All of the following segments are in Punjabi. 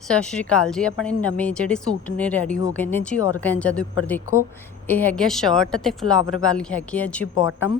ਸਤਿ ਸ਼੍ਰੀ ਅਕਾਲ ਜੀ, ਆਪਣੇ ਨਵੇਂ ਜਿਹੜੇ ਸੂਟ ਨੇ ਰੈਡੀ ਹੋ ਗਏ ਨੇ ਜੀ, ਔਰਗੈਂਜਾ ਦੇ ਉੱਪਰ ਦੇਖੋ। ਇਹ ਹੈਗੀ ਆ ਸ਼ਰਟ ਤੇ ਫਲਾਵਰ ਵਾਲੀ ਹੈਗੀ ਆ ਜੀ ਬਾਟਮ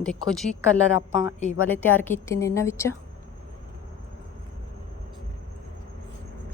ਦੇਖੋ ਜੀ ਕਲਰ ਆਪਾਂ ਇਹ ਵਾਲੇ ਤਿਆਰ ਕੀਤੇ ਨੇ ਇਹਨਾਂ ਵਿੱਚ।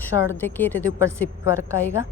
ਸ਼ਰਟ ਦੇ ਘੇਰੇ ਦੇ ਉੱਪਰ ਸਿਪ ਵਰਕ ਆਏਗਾ।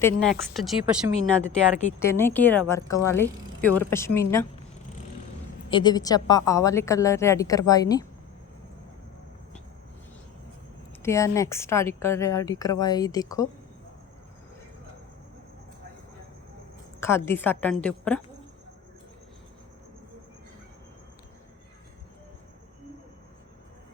ਤੇ ਨੈਕਸਟ ਜੀ ਪਸ਼ਮੀਨਾ ਦੇ ਤਿਆਰ ਕੀਤੇ ਨੇ ਘੇਰਾ ਵਰਕ ਵਾਲੇ ਪਿਓਰ ਪਸ਼ਮੀਨਾ। ਇਹਦੇ ਵਿੱਚ ਆਪਾਂ ਆਹ ਵਾਲੇ ਕਲਰ ਰੈਡੀ ਕਰਵਾਏ ਨੇ। ਤੇ ਆ ਨੈਕਸਟ ਆਰਟੀਕਲ ਰੈਡੀ ਕਰਵਾਇਆ ਜੀ ਦੇਖੋ ਖਾਦੀ ਸਾਟਨ ਦੇ ਉੱਪਰ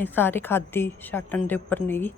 ਇਹ ਸਾਰੇ ਖਾਦੀ ਸਾਟਨ ਦੇ ਉੱਪਰ ਨੇ ਜੀ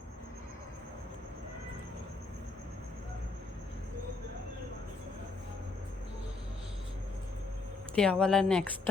ਤੇ ਆ ਵਾਲਾ ਨੈਕਸਟ